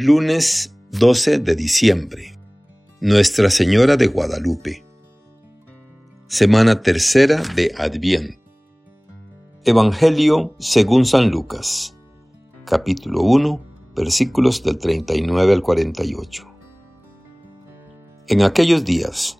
Lunes 12 de diciembre. Nuestra Señora de Guadalupe. Semana tercera de Adviento. Evangelio según San Lucas. Capítulo 1, versículos del 39 al 48. En aquellos días,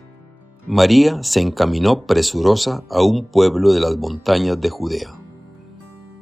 María se encaminó presurosa a un pueblo de las montañas de Judea,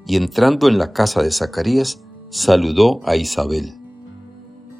y entrando en la casa de Zacarías, saludó a Isabel.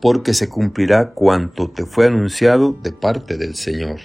porque se cumplirá cuanto te fue anunciado de parte del Señor.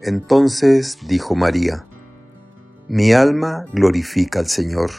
Entonces dijo María, Mi alma glorifica al Señor,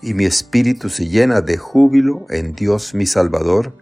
y mi espíritu se llena de júbilo en Dios mi Salvador,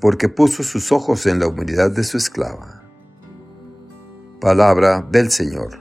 porque puso sus ojos en la humildad de su esclava. Palabra del Señor.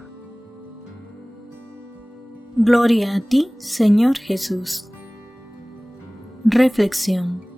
Gloria a ti, Señor Jesús. Reflexión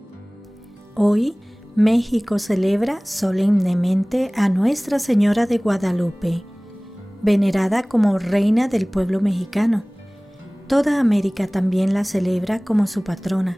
Hoy México celebra solemnemente a Nuestra Señora de Guadalupe, venerada como reina del pueblo mexicano. Toda América también la celebra como su patrona,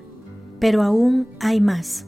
pero aún hay más.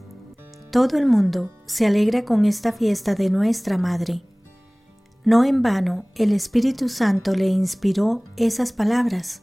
Todo el mundo se alegra con esta fiesta de nuestra Madre. No en vano el Espíritu Santo le inspiró esas palabras.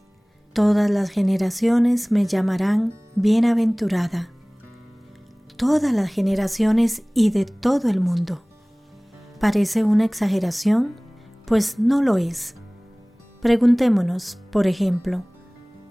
Todas las generaciones me llamarán bienaventurada todas las generaciones y de todo el mundo. ¿Parece una exageración? Pues no lo es. Preguntémonos, por ejemplo,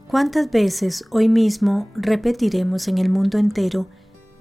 ¿cuántas veces hoy mismo repetiremos en el mundo entero,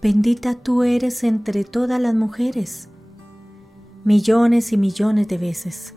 bendita tú eres entre todas las mujeres? Millones y millones de veces,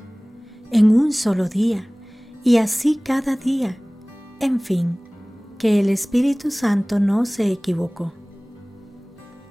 en un solo día, y así cada día. En fin, que el Espíritu Santo no se equivocó.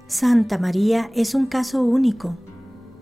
Santa María es un caso único.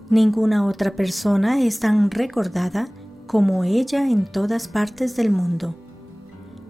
Ninguna otra persona es tan recordada como ella en todas partes del mundo.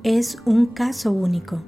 Es un caso único,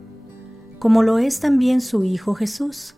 como lo es también su Hijo Jesús,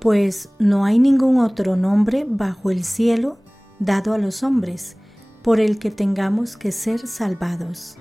pues no hay ningún otro nombre bajo el cielo dado a los hombres por el que tengamos que ser salvados.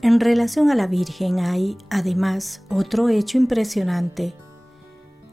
En relación a la Virgen hay, además, otro hecho impresionante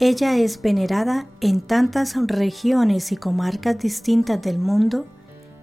ella es venerada en tantas regiones y comarcas distintas del mundo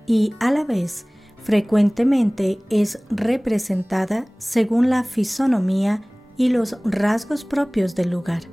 y a la vez frecuentemente es representada según la fisonomía y los rasgos propios del lugar.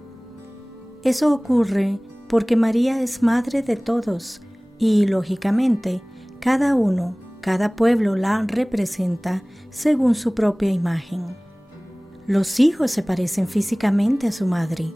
Eso ocurre porque María es madre de todos y, lógicamente, cada uno, cada pueblo la representa según su propia imagen. Los hijos se parecen físicamente a su madre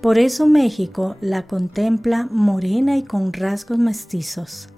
por eso México la contempla morena y con rasgos mestizos.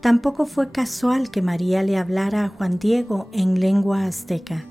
Tampoco fue casual que María le hablara a Juan Diego en lengua azteca.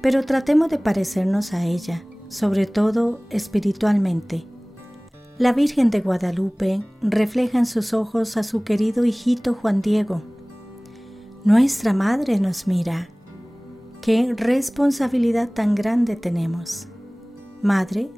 Pero tratemos de parecernos a ella, sobre todo espiritualmente. La Virgen de Guadalupe refleja en sus ojos a su querido hijito Juan Diego. Nuestra Madre nos mira. Qué responsabilidad tan grande tenemos. Madre,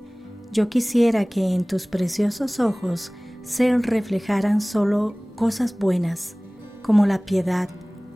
yo quisiera que en tus preciosos ojos se reflejaran solo cosas buenas, como la piedad,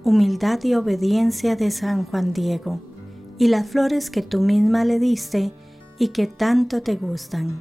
humildad y obediencia de San Juan Diego, y las flores que tú misma le diste y que tanto te gustan.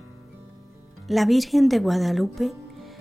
La Virgen de Guadalupe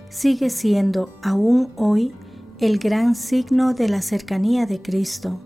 sigue siendo aún hoy el gran signo de la cercanía de Cristo,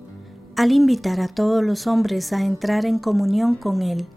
al invitar a todos los hombres a entrar en comunión con Él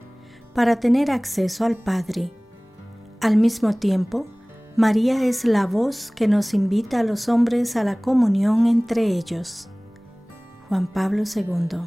para tener acceso al Padre. Al mismo tiempo, María es la voz que nos invita a los hombres a la comunión entre ellos. Juan Pablo II.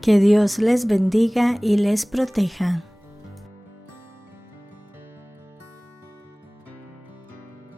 Que Dios les bendiga y les proteja.